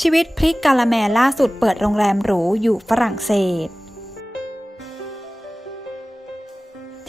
ชีวิตพลิกกาลาแมล่าสุดเปิดโรงแรมหรูอยู่ฝรั่งเศส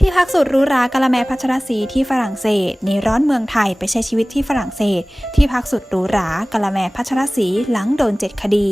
ที่พักสุดหรูหรากาละแมพัชรศรีที่ฝรั่งเศสหนีร้อนเมืองไทยไปใช้ชีวิตที่ฝรั่งเศส ที่พักสุดหรูหรากาละแมพัชรศรีหลังโดนเจ็ดคดี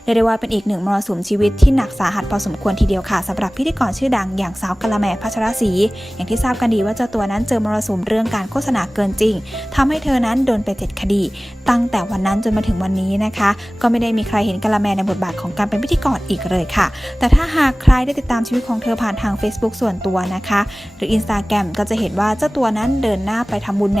เรียกได้ว่าเป็นอีกหนึ่งมรสุมชีวิตที่หนักสาหัสพอสมควรทีเดียวค่ะสำหรับพิธีกรชื่อดังอย่างสาวกาละแมพัชรศรีอย่างที่ทราบกันดีว่าเจ้าตัวนั้นเจอมรสุมเรื่องการโฆษณาเกินจริงทำให้เธอนั้นโดนไปเจ็ดคดี ตั้งแต่วันนั้นจนมาถึงวันนี้นะคะ ก็ไม่ได้มีใครเห็นกาละแมในบทบาทของการเป็นพิธีกรอีกเลยค่ะ แต่ถ้าหากใครได้ติดตามชีวิตของเธอผ่านทาง Facebook ส่วนตัวนะคะหรือ Instagram ก็จะเห็นว่าเจ้าตัวนั้นเดินหน้าไปทำบุญใน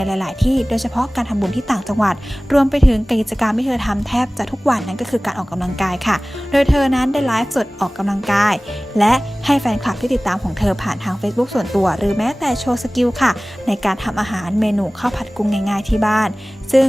หลาย ๆ ที่ โดยเฉพาะการทำบุญที่ต่างจังหวัด รวมไปถึงกิจกรรมที่เธอทำแทบจะทุกวันนั่นก็คือการออกกำลังกายค่ะ โดยเธอนั้นได้ไลฟ์สดออกกำลังกาย และให้แฟนคลับที่ติดตามของเธอผ่านทาง Facebook ส่วนตัว หรือแม้แต่โชว์สกิลค่ะ ในการทำอาหารเมนูข้าวผัดกุ้งง่าย ๆ ที่บ้าน ซึ่ง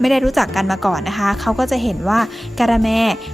ไม่ได้รู้จักกันมาก่อนนะคะ เขาก็จะเห็นว่าการะแม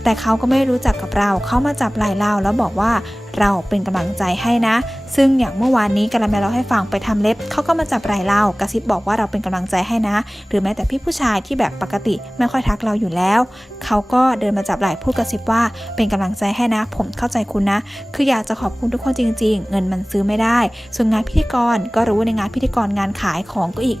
แต่เขาก็ไม่รู้จักกับเรา เขามาจับไหล่เราแล้วบอกว่า เราเป็นกำลังใจให้นะ ซึ่งอย่างเมื่อวานนี้การะแมเราให้ฟังไปทำเล็บเขาก็มาจับไหล่เรากระซิบบอกว่าเราเป็นกำลังใจให้นะ หรือแม้แต่พี่ผู้ชายที่แบบปกติไม่ค่อยทักเราอยู่แล้วเขาก็เดินมาจับไหล่พูดกระซิบว่าเป็นกำลังใจให้นะ ผมเข้าใจคุณนะ คืออยากจะขอบคุณทุกคนจริง ๆ เงินมันซื้อไม่ได้ ส่วนงานพิธีกรก็รู้ในงานพิธีกรงานขายของก็อีก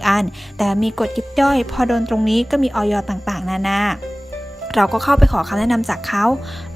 อัน แต่มีกฎยิบย่อย พอโดนตรงนี้ก็มีออยต่างๆ นานา เราก็เข้าไปขอคำแนะนำจากเขา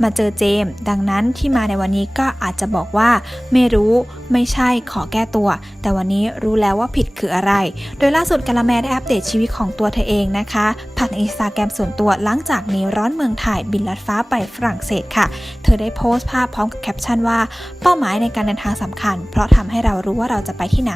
มาเจอเจม ดังนั้นที่มาในวันนี้ก็อาจจะบอกว่า ไม่รู้ไม่ใช่ขอแก้ตัว แต่วันนี้รู้แล้วว่าผิดคืออะไร โดยล่าสุดกาละแมได้อัปเดตชีวิตของตัวเธอเองนะคะผ่านอินสตาแกรมส่วนตัวหลังจากหนีร้อนเมืองไทยบินลัดฟ้าไปฝรั่งเศสค่ะ เธอได้โพสต์ภาพพร้อมกับแคปชั่นว่า เป้าหมายในการเดินทางสำคัญ เพราะทำให้เรารู้ว่าเราจะไปที่ไหน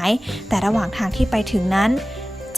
แต่ระหว่างทางที่ไปถึงนั้น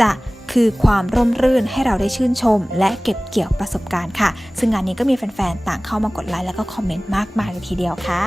จะ คือความร่มรื่นให้เราได้ชื่นชม และเก็บเกี่ยวประสบการณ์ค่ะ ซึ่งงานนี้ก็มีแฟนๆ ต่างเข้ามากดไลค์แล้วก็คอมเมนต์มากมายเลยทีเดียวค่ะ